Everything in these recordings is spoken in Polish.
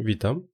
Witam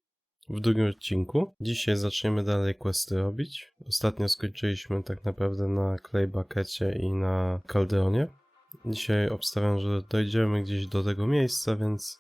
w drugim odcinku. Dzisiaj zaczniemy dalej questy robić. Ostatnio skończyliśmy tak naprawdę na Clay Buckecie i na Calderonie. Dzisiaj obstawiam, że dojdziemy gdzieś do tego miejsca, więc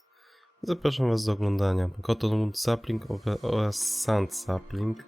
zapraszam Was do oglądania. Cottonwood Sapling oraz Sand Sapling.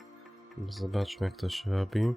Zobaczmy jak to się robi.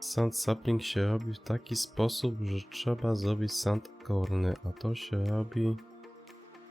Sand Sapling się robi w taki sposób, że trzeba zrobić sand korny, a to się robi...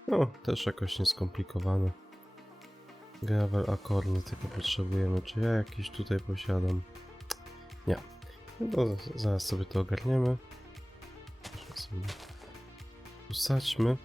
No, też jakoś nieskomplikowane. Gravel akorny tylko potrzebujemy. Czy ja jakiś tutaj posiadam? Nie. No zaraz sobie to ogarniemy. Sobie usadźmy.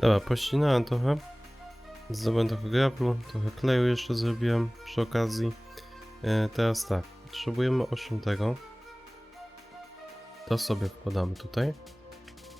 Dobra, pościnałem trochę. Zdobyłem trochę graplu, trochę kleju jeszcze zrobiłem przy okazji. E, teraz tak, potrzebujemy 8 tego. To sobie wkładamy tutaj.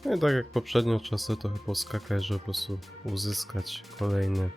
No i tak jak poprzednio trzeba sobie trochę poskakać, żeby po prostu uzyskać kolejny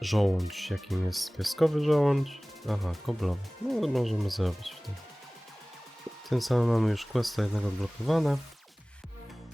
żołądź, jakim jest piaskowy żołądź. Aha, koblowy. No możemy zrobić wtedy. Tym samym mamy już questa jednego odblokowane.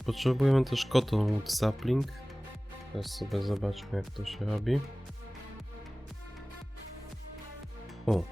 Potrzebujemy też cottonwood sapling. Teraz sobie zobaczmy jak to się robi. O,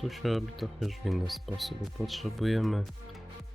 tu się robi trochę już w inny sposób. Potrzebujemy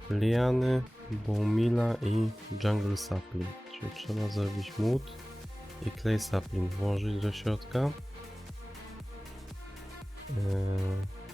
liany, bowmila i jungle sapling. Czyli trzeba zrobić młód i clay sapling włożyć do środka. Yy,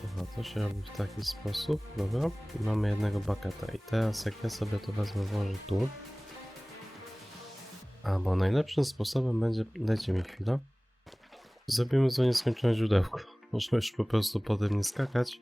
aha, to się robi w taki sposób. Dobra, I mamy jednego bucketa. I teraz jak ja sobie to wezmę, włożę tu. A, bo najlepszym sposobem będzie, dajcie mi chwilę, zrobimy to nieskończone źródełko. Można już po prostu potem nie skakać.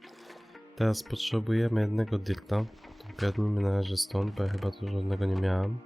Teraz potrzebujemy jednego dirta. Ukradnijmy na razie stąd, bo ja chyba tu żadnego nie miałem.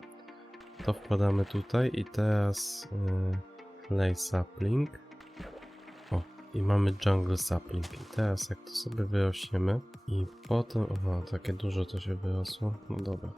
To wkładamy tutaj i teraz yy, clay sapling. O, i mamy jungle sapling. I teraz jak to sobie wyrośniemy i potem... Aha, takie dużo to się wyrosło. No dobra.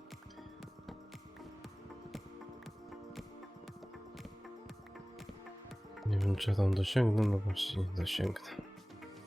Nie wiem, czy tam dosięgnę, no właśnie nie dosięgnę.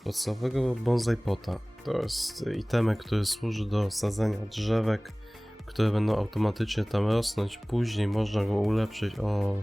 Podstawowego bonsai pota. To jest itemek, który służy do sadzenia drzewek, które będą automatycznie tam rosnąć. Później można go ulepszyć o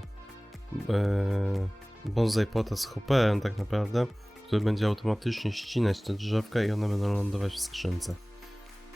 e, bonsai pota z hopperem tak naprawdę, który będzie automatycznie ścinać te drzewka i one będą lądować w skrzynce.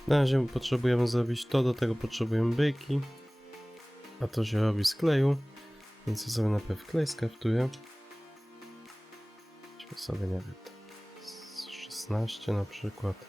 Na razie potrzebujemy zrobić to, do tego potrzebujemy byki, a to się robi z kleju, więc ja sobie najpierw klej skraftuję. Weźmy sobie, nie wiem, z 16 na przykład.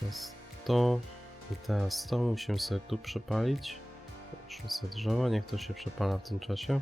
To jest to. I teraz to musimy sobie tu przepalić. Proszę sobie drzewo, niech to się przepala w tym czasie.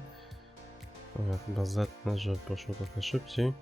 Ja chyba zetnę, żeby poszło trochę szybciej.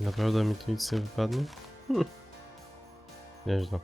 Naprawdę mi tu nic nie wypadnie? Hm. Nieźle.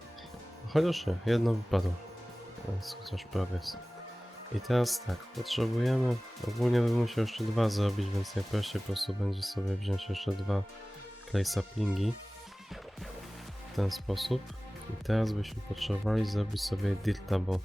Chociaż nie, jedno wypadło. Jest chociaż progres. I teraz tak, potrzebujemy, ogólnie bym musiał jeszcze dwa zrobić, więc najprościej po prostu będzie sobie wziąć jeszcze dwa clay saplingi w ten sposób. I teraz byśmy potrzebowali zrobić sobie dirta, bo...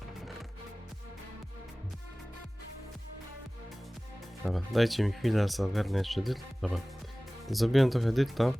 Dobra, dajcie mi chwilę, ogarnę jeszcze dirt. Dobra, zrobiłem trochę dirta.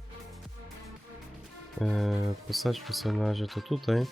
Eee, posadźmy sobie na razie to tutaj,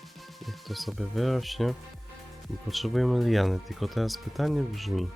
niech to sobie wyrośnie. I Potrzebujemy liany, tylko teraz pytanie brzmi.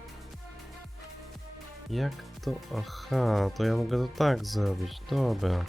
Jak to... Aha, to ja mogę to tak zrobić, dobra.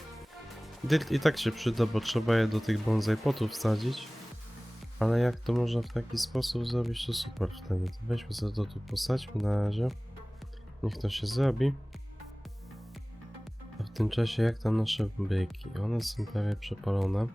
Dirt i tak się przyda, bo trzeba je do tych bonsai potów wsadzić. Ale jak to można w taki sposób zrobić, to super wtedy. To weźmy sobie to tu posadźmy na razie. Niech to się zrobi. A w tym czasie jak tam nasze byki? One są prawie przepalone.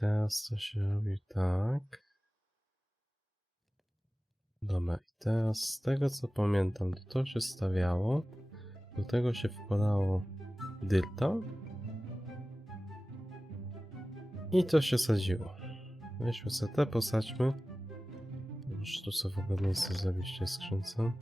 Teraz to się robi tak. Dobra, i teraz z tego co pamiętam, to to się stawiało. Do tego się wkładało dyrta. I to się sadziło. Weźmy sobie te, posadźmy. Już tu sobie w ogóle miejsce zrobić w skrzynce.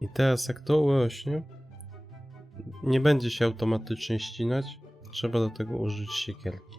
I teraz jak to urośnie, nie będzie się automatycznie ścinać. Trzeba do tego użyć siekierki.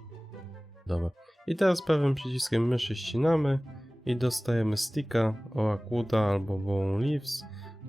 Dobra. I teraz prawym przyciskiem myszy ścinamy i dostajemy sticka, oakuda albo bone leaves.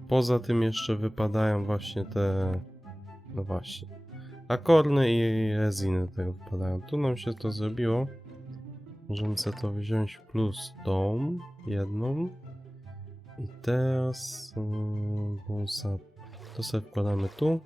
Poza tym jeszcze wypadają właśnie te, no właśnie, akorny i reziny do tego wypadają. Tu nam się to zrobiło. Możemy sobie to wziąć plus tą jedną. I teraz yy. To sobie wkładamy tu,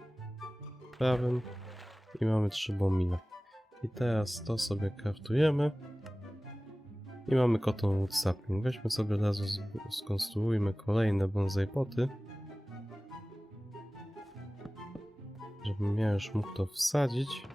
prawym i mamy trzy bominy. I teraz to sobie kraftujemy. I mamy cotton wood sapling. Weźmy sobie od razu, skonstruujmy kolejne bonsai poty. Żebym ja już mógł to wsadzić.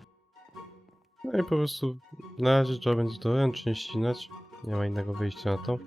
No i po prostu na razie trzeba będzie to ręcznie ścinać. Nie ma innego wyjścia na to.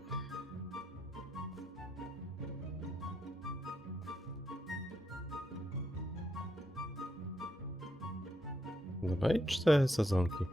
Dobra, i cztery sadzonki.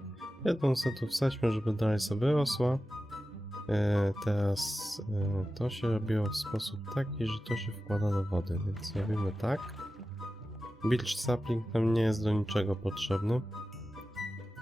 Jedną sobie tu wsadźmy, żeby dalej sobie rosła. E, teraz e, to się robiło w sposób taki, że to się wkłada do wody, więc robimy tak. Bilge sapling nam nie jest do niczego potrzebny.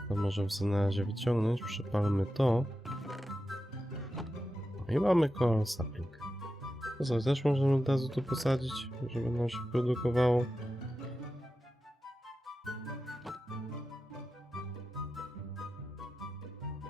To możemy sobie na razie wyciągnąć, przypalmy to. No I mamy coral sapling. To co, też możemy od razu tu posadzić, żeby nam się produkowało.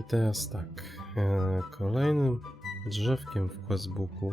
Teraz tak, e, kolejnym drzewkiem w questbooku,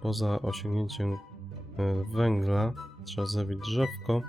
poza osiągnięciem e, węgla, trzeba zrobić drzewko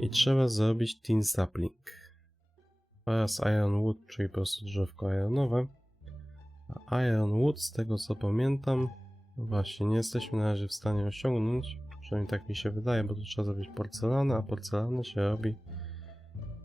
i trzeba zrobić tin sapling oraz iron wood, czyli po prostu drzewko ironowe. A iron wood, z tego co pamiętam, właśnie nie jesteśmy na razie w stanie osiągnąć, przynajmniej tak mi się wydaje, bo tu trzeba zrobić porcelanę, a porcelanę się robi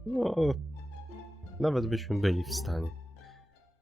no nawet byśmy byli w stanie.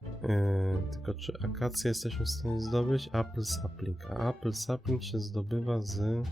Yy, tylko czy akację jesteśmy w stanie zdobyć? Apple sapling. A apple sapling się zdobywa z...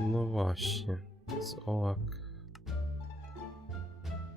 No właśnie. Z oak.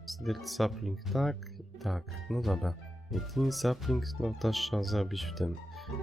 Z dirt sapling, tak? Tak, no dobra. I tin sapling, no też trzeba zrobić w tym.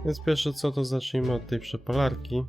Więc pierwsze co, to zacznijmy od tej przepalarki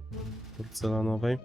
porcelanowej.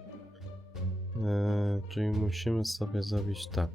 Eee, czyli musimy sobie zrobić tak.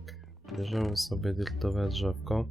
Bierzemy sobie dirtowe drzewko.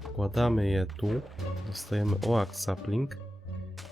Wkładamy je tu. Dostajemy oak sapling.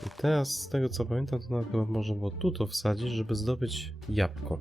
I teraz z tego co pamiętam, to nawet chyba można było tu to wsadzić, żeby zdobyć jabłko.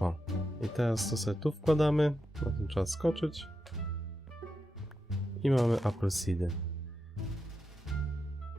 O. I teraz to sobie tu wkładamy. Na tym trzeba skoczyć. I mamy apple seedy.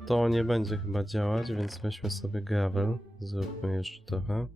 To nie będzie chyba działać, więc weźmy sobie gravel. Zróbmy jeszcze trochę.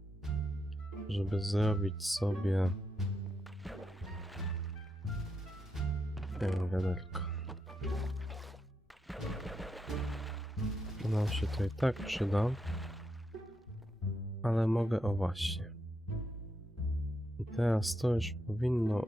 Żeby zrobić sobie... Wiem, wiaderko. Nam się to i tak przyda. Ale mogę, o właśnie. I teraz to już powinno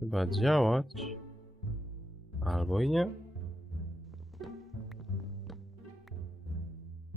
chyba działać. Albo i nie.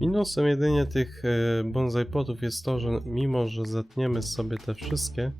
Minusem jedynie tych e, bonsai potów jest to, że mimo, że zetniemy sobie te wszystkie,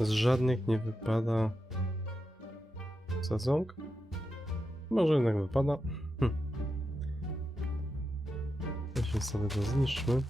z żadnych nie wypada sadzonka. Może jednak wypada. Hm. Sobie to zniszczmy.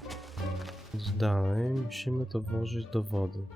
Dalej, musimy to włożyć do wody.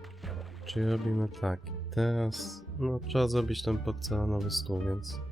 Czyli robimy tak. Teraz, no trzeba zrobić ten porcelanowy stół, więc 4,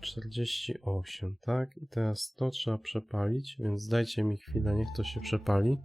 48, tak? I teraz to trzeba przepalić, więc dajcie mi chwilę, niech to się przepali.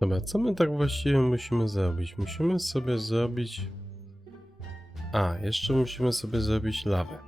Dobra, co my tak właściwie musimy zrobić? Musimy sobie zrobić... A, jeszcze musimy sobie zrobić lawę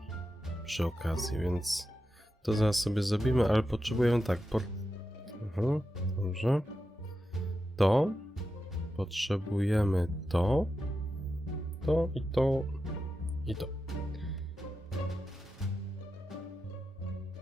przy okazji, więc to zaraz sobie zrobimy, ale potrzebujemy tak, por... Aha, dobrze. To, potrzebujemy to, to i to i to.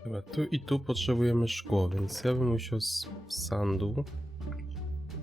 Dobra, tu i tu potrzebujemy szkło, więc ja bym musiał z sandu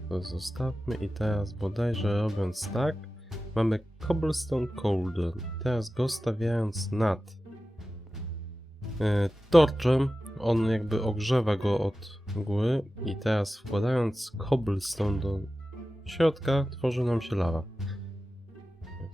To zostawmy i teraz bodajże robiąc tak, mamy cobblestone cauldron. Teraz go stawiając nad e, torczem, on jakby ogrzewa go od góry i teraz wkładając cobblestone do środka tworzy nam się lawa.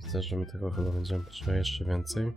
Widzę, że my tego chyba będziemy potrzebować jeszcze więcej.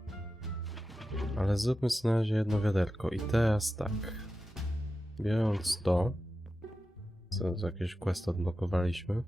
Ale zróbmy sobie na razie jedno wiaderko. I teraz tak. Biorąc to. Co za jakieś quest odblokowaliśmy.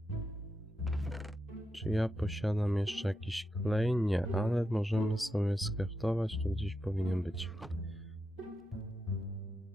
Czy ja posiadam jeszcze jakiś klej? Nie, ale możemy sobie skraftować. Tu gdzieś powinien być.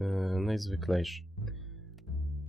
Yy, najzwyklejszy.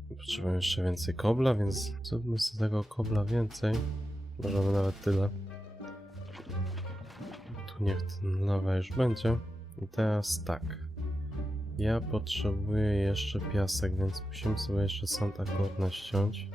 Potrzebuję jeszcze więcej kobla, więc zróbmy sobie tego kobla więcej. Możemy nawet tyle. Tu niech ten lawa już będzie. I teraz tak. Ja potrzebuję jeszcze piasek, więc musimy sobie jeszcze Santa Corna ściąć.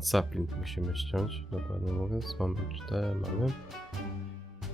Sapling musimy ściąć, dokładnie mówiąc. Mamy 4, mamy.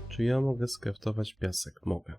Czy ja mogę skraftować piasek? Mogę.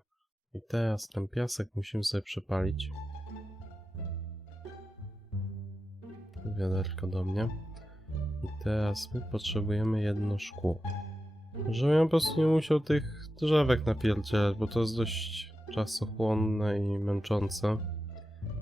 I teraz ten piasek musimy sobie przepalić. Wiaderko do mnie. I teraz my potrzebujemy jedno szkło. Żebym ja po prostu nie musiał tych drzewek napierdzielać, bo to jest dość czasochłonne i męczące.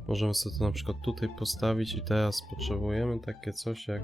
Możemy sobie to na przykład tutaj postawić i teraz potrzebujemy takie coś jak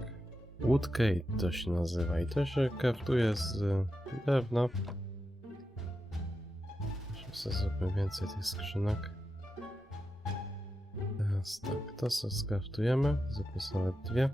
Woodcade to się nazywa i to się kraftuje z drewna. Musimy sobie więcej tych skrzynek. Teraz tak, to sobie skraftujemy, zróbmy sobie dwie.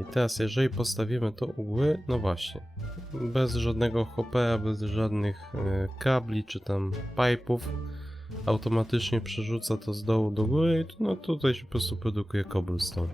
I teraz jeżeli postawimy to u góry, no właśnie, bez żadnego hopera, bez żadnych e, kabli czy tam pipe'ów, automatycznie przerzuca to z dołu do góry i no tutaj się po prostu produkuje cobblestone.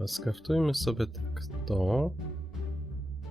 A skraftujmy sobie tak to.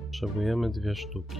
Potrzebujemy dwie sztuki.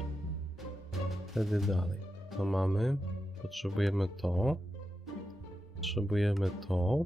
Wtedy dalej. To mamy. Potrzebujemy to. Potrzebujemy to.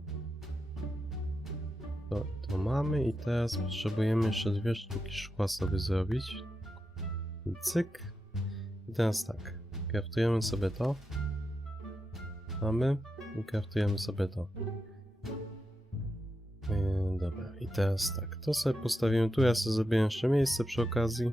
To, to mamy i teraz potrzebujemy jeszcze dwie sztuki szkła sobie zrobić. Cyk. I teraz tak. Kraftujemy sobie to. Mamy. I kraftujemy sobie to. Yy, dobra, i teraz tak. To sobie postawimy tu. Ja sobie zrobię jeszcze miejsce przy okazji.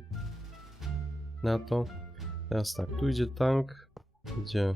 Na to. Teraz tak. Tu idzie tank. Idzie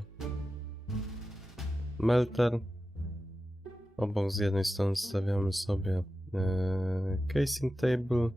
melter. Obok z jednej strony stawiamy sobie e, casing table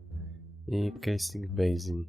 i casing basin.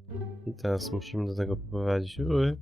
I teraz musimy do tego poprowadzić rury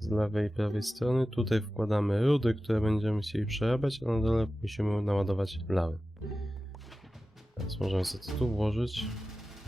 z lewej i prawej strony. Tutaj wkładamy rudy, które będziemy chcieli przerabiać, a na dole musimy naładować lawy. Teraz możemy sobie to tu włożyć.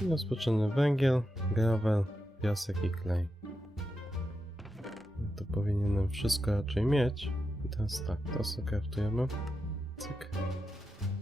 I rozpoczynamy węgiel, gravel, piasek i klej. To powinienem wszystko raczej mieć. I teraz tak, to sobie kraftujemy. Cyk.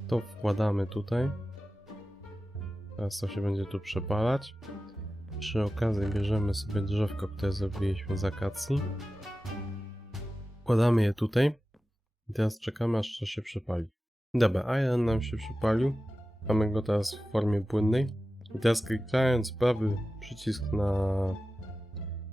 To wkładamy tutaj. Teraz to się będzie tu przepalać. Przy okazji bierzemy sobie drzewko, które zrobiliśmy z akacji. Wkładamy je tutaj. I teraz czekamy aż to się przepali. Dobra, iron nam się przepalił. Mamy go teraz w formie płynnej. I teraz klikając prawy przycisk na...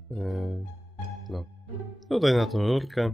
Yy, no. Tutaj na tą rurkę.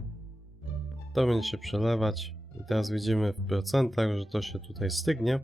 To będzie się przelewać. I teraz widzimy w procentach, że to się tutaj stygnie.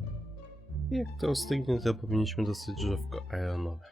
I jak to stygnie, to powinniśmy dostać drzewko ironowe.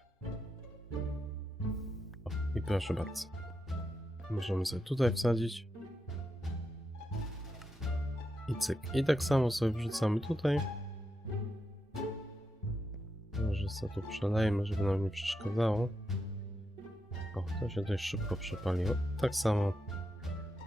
O, I proszę bardzo. Możemy sobie tutaj wsadzić. I cyk. I tak samo sobie wrzucamy tutaj. Może sobie tu przelejmy, żeby nam nie przeszkadzało. O, to się dość szybko przepaliło. Tak samo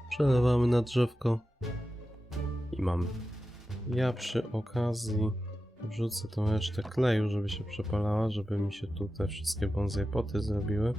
przelewamy na drzewko i mamy. Ja przy okazji wrzucę tą resztę kleju, żeby się przepalała, żeby mi się tu te wszystkie bonsai poty zrobiły.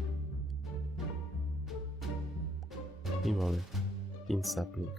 I mamy pin sapling.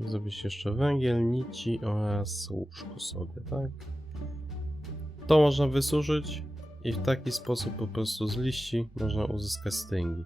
Zrobić jeszcze węgiel, nici oraz łóżko sobie, tak? To można wysuszyć i w taki sposób po prostu z liści można uzyskać stringi.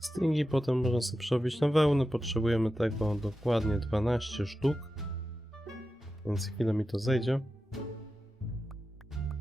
Stringi potem można sobie przerobić na wełnę, potrzebujemy tego dokładnie 12 sztuk. Więc chwilę mi to zejdzie.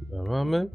Dobra, mamy.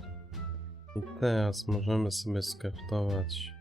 I teraz możemy sobie skraftować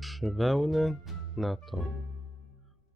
trzy wełny na to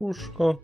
łóżko.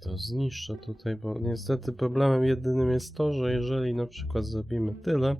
to zniszczę tutaj, bo niestety problemem jedynym jest to, że jeżeli na przykład zrobimy tyle,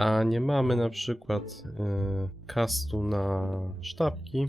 a nie mamy na przykład yy, kastu na sztabki,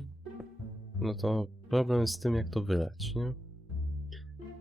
no to problem jest z tym, jak to wyleć, nie?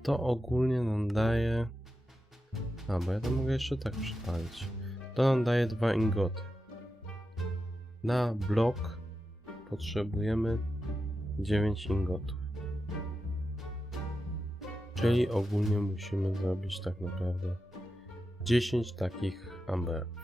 To ogólnie nam daje... A, bo ja to mogę jeszcze tak przepalić. To nam daje dwa ingoty. Na blok potrzebujemy 9 ingotów. Czyli ogólnie musimy zrobić tak naprawdę 10 takich amberów.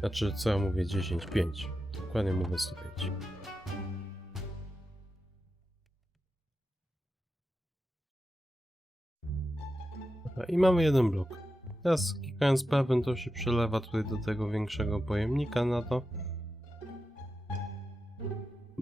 Znaczy, co ja mówię, 10, 5. Dokładnie mówię 105. Dobra, I mamy jeden blok. Teraz klikając prawym to się przelewa tutaj do tego większego pojemnika na to.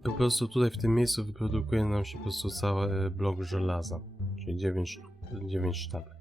Po prostu tutaj w tym miejscu wyprodukuje nam się po prostu cały blok żelaza, czyli 9, sztuk- 9 sztabek.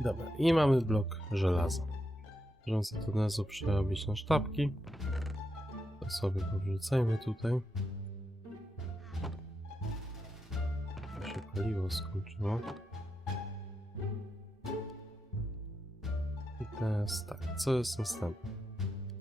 Dobra, i mamy blok żelaza. To od razu przerobić na sztabki. To sobie to wrzucajmy tutaj. To się paliwo skończyło. I teraz tak, co jest następne?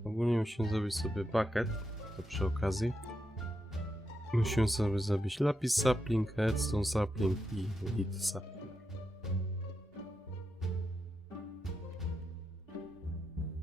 Ogólnie musimy zrobić sobie bucket, to przy okazji. Musimy sobie zrobić lapis sapling, redstone sapling i lead sapling.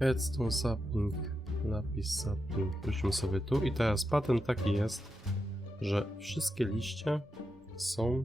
Redstone sapling, lapis sapling. Wróćmy sobie tu i teraz patent taki jest, że wszystkie liście są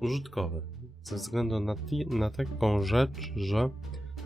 użytkowe. Ze względu na, na taką rzecz, że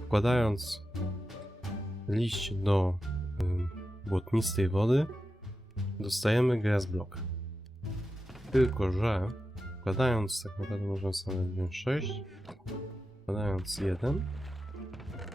wkładając liść do ym, błotnistej wody, dostajemy grass block. Tylko, że wkładając, tak naprawdę możemy sobie wziąć 6, wkładając 1,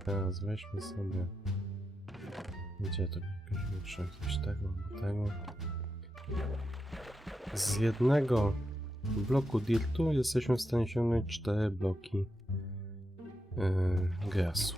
teraz weźmy sobie, gdzie to jakaś większość, coś tego, tego. Z jednego bloku dirtu jesteśmy w stanie osiągnąć 4 bloki yy, grasu.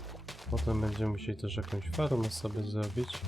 Potem będziemy musieli też jakąś farmę sobie zrobić.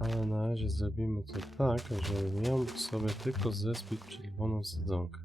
Ale na razie zrobimy to tak, że miał sobie tylko zespić czerwoną sadzonkę.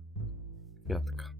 Kwiatka.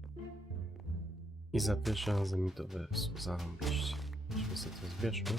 I za pierwszym razem mi to wyrósł. Zarąbiście. Weźmy sobie to zbierzmy.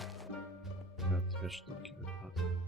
Akurat dwie sztuki wypadły.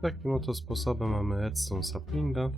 Takim oto sposobem mamy redstone saplinga.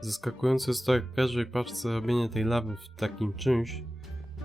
Zaskakujące jest to, jak w każdej paczce robienie tej lawy w takim czymś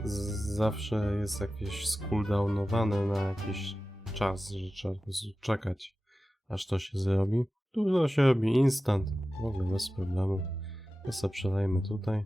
zawsze jest jakieś scooldownowane na jakiś czas, że trzeba po prostu czekać, aż to się zrobi. Tu to się robi instant, ogóle bez problemu. To sobie przelejmy tutaj.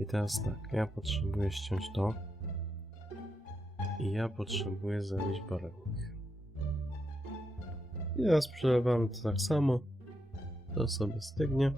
I teraz tak, ja potrzebuję ściąć to. I ja potrzebuję zrobić barewnik. I teraz przelewamy to tak samo. To sobie stygnie.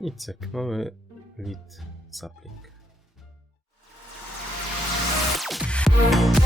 I cyk, mamy lead sapling. Thank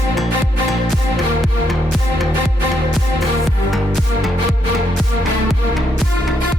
you.